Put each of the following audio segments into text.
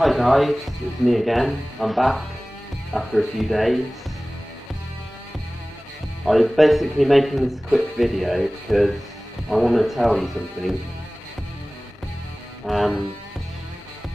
Hi guys, it's me again. I'm back after a few days. I'm basically making this quick video because I want to tell you something. Um,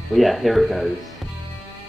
well yeah, here it goes.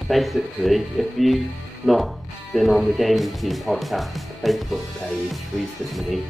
Basically, if you've not been on the Gaming Cube podcast Facebook page recently,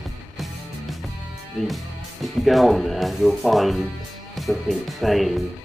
the, if you go on there, you'll find something saying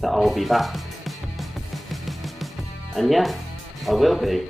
that I'll be back. And yeah, I will be.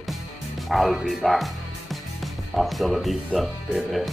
I'll be back. Hasta la vista, baby.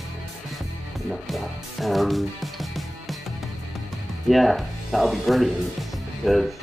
Enough of that. Um, yeah, that'll be brilliant because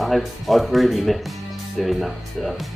I've I've really missed doing that stuff,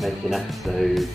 making episodes,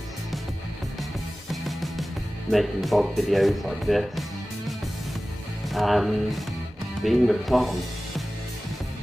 making vlog videos like this, and being with Tom,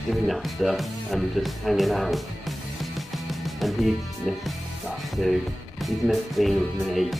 doing that stuff and just hanging out. And he's missed that too. He's missed being with me.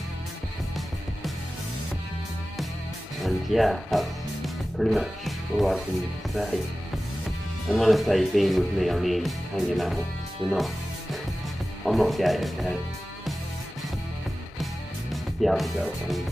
And yeah, that's pretty much all I can say. And when I say being with me, I mean hanging out. We're not. I'm not gay, okay? Yeah, I'm a girlfriend.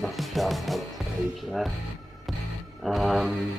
Massive shout out to Paige there. Um,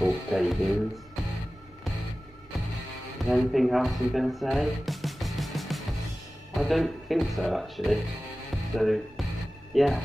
Is there anything else I'm gonna say? I don't think so actually. So, yeah.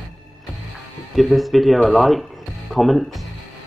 Give this video a like, comment,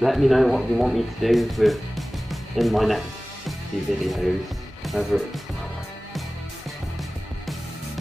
let me know what you want me to do with in my next few videos. Whether it's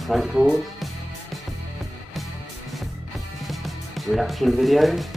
prank calls, reaction videos,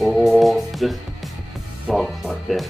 or just vlogs like this.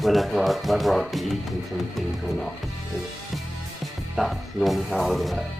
Whenever I, I'd be eating something or not, that's normally how I work.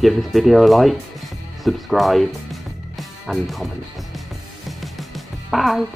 Give this video a like, subscribe, and comment. Bye!